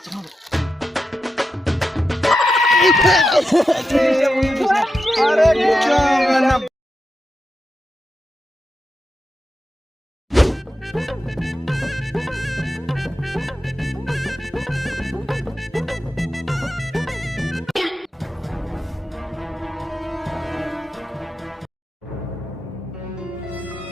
हे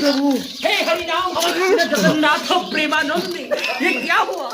प्रभु। हे हरिनाम जगन्नाथ प्रेमानंद। ये क्या हुआ?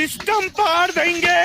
सिस्टम पार देंगे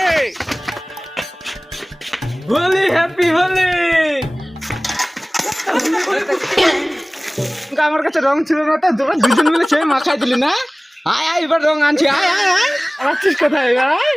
হোলি হ্যাপি হোলি আমার কাছে রং ছিল না তো তোরা দুজন মিলে সেই মাখাই দিলি না আয় আয় এবার রং আনছি আয় আয় আয় আছিস কোথায় এবার আয়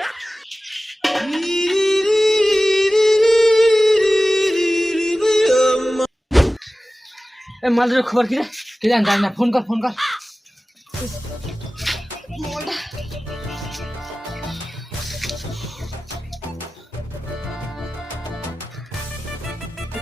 এ মালটার খবর কি রে কে জান জানি না ফোন কর ফোন কর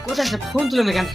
কোথায় আছে? ফোন তুলে কেন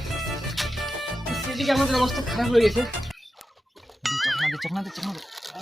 সেদিকে আমাদের অবস্থা খারাপ হয়ে গেছে।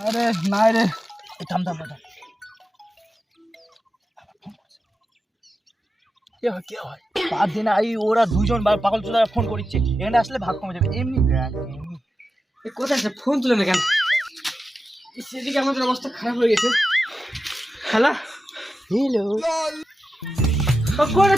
আরে নাই রে। থাম থাম থাম। কে হয় দিন ওরা দুজন পাগল ফোন এখানে আসলে ভাগ কমে যাবে। এমনি কোথায় আছে? ফোন তুলে না কেন এ সেদিকে আমাদের অবস্থা খারাপ হয়ে গেছে। হ্যালো? হ্যালো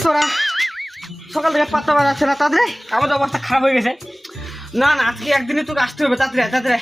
তোরা? সকাল থেকে পাত্তা বাজাচ্ছে না। তাদের আমাদের অবস্থা খারাপ হয়ে গেছে। না না আজকে একদিনে তোকে আসতে হবে। আয়, তাড়াতাড়ি।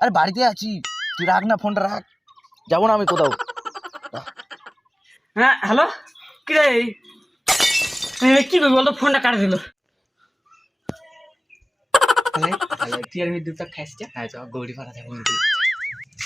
আরে বাড়িতে আছি। তুই রাখ না ফোনটা রাখ। যাব না আমি কোথাও। হ্যাঁ হ্যালো? কি রে কি করবি বলতো? ফোনটা কাটে দিল। তুই আর আমি দুটো খাইছি হ্যাঁ চ গৌরী পাড়া যাব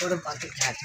ওরা পাতে খাচ্ছে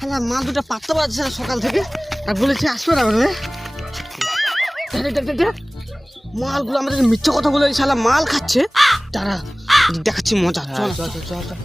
হ্যাঁ মা দুটো পাত্তা বাজছে না সকাল থেকে আর বলেছে আসবে না বলে মালগুলো আমাদের মিথ্যা কথা বলে শালা মাল খাচ্ছে তারা দেখাচ্ছি মজা চল চল চল চল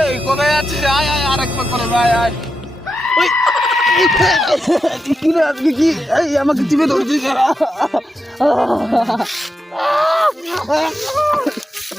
এই আয় আয় আরেকবার করে আয় আয় কি আজকে আমাকে টিপে ধরছিস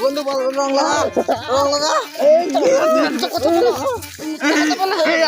বন্ধু বল রং লাগা রং লাগা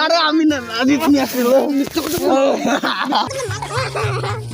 আরে আমি না আজ তুমি আসলে মিথ্যা কথা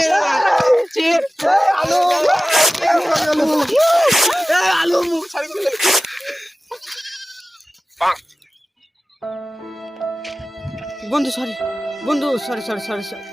বলো বন্ধু সরি বন্ধু সরি সরি সরি সরি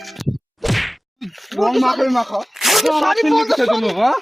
রং মাখা তুই আমার ছেলে কিসের জন্য হ্যাঁ?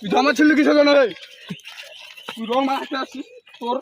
তুই আমার ছেলে কিসের জন্য রে? তুই রং মাখাতে আসছিস তোর?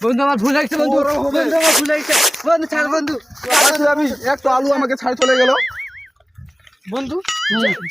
বন্ধু আমার ভুল লাগছে বন্ধু। বন্ধু আমার ভুল লাগছে বন্ধু ছাড় বন্ধু। আমি একটু আলু আমাকে ছাড় চলে গেল। বন্ধু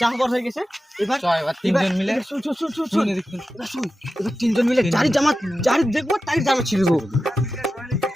যা হবার হয়ে গেছে। এবার তিনজন মিলে শুন শুন শুন শুন শুন। এবার তিনজন মিলে যারি জামা যারি দেখব তারই জামা ছিঁড়ে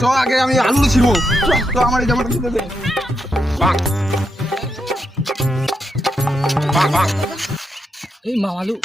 তো আগে আমি আলু ছিঁড়বো। তো আমার এই জামাটা ছিঁড়ে দে। এই মা আলু।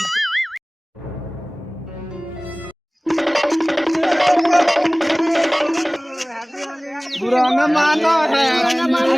পুরানা মানো হ্যাঁ পুরানা মানো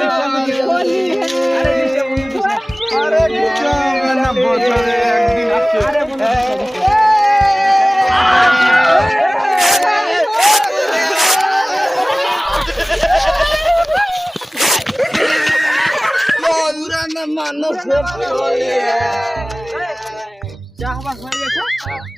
হ্যাঁ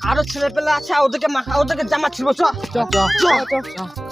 আরও ছেলে পেলে আছে ওদেরকে মাখা ওদেরকে জামা ছিল চ চ চ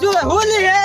চ হোলি হে।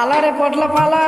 পালা রে পটলা পালা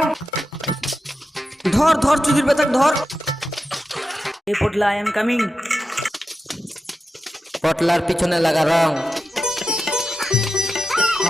ধর ধর চুদির বেতাক ধর এই পটলা আই এম কামিং পটলার পিছনে লাগা রং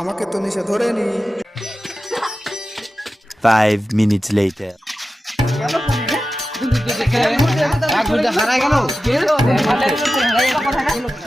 আমাকে তো নিচে ধরে নি Five minutes later. হারাই গেল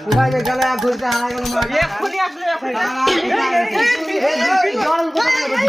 কোথায় গেল ঘুরতে গেল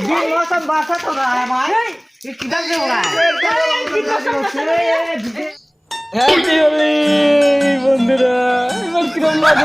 এক্ষুনি আসলে মৌসুম বাসা তো না আমার কিদার যে ওরা হ্যাপি হোলি বন্ধুরা এবার কিরম লাগে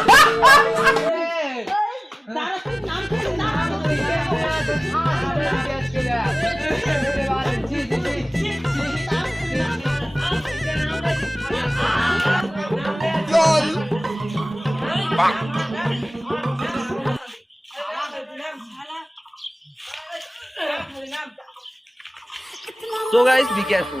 তো গাইস বি কেয়ারফুল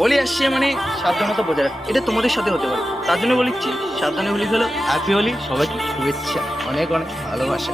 হোলি আসছে মানে সাবধানতা বজায় রাখ এটা তোমাদের সাথে হতে পারে। তার জন্য বলিচ্ছি সাবধানে হোলি হলো হ্যাপি হোলি সবাইকে শুভেচ্ছা। অনেক অনেক ভালোবাসা।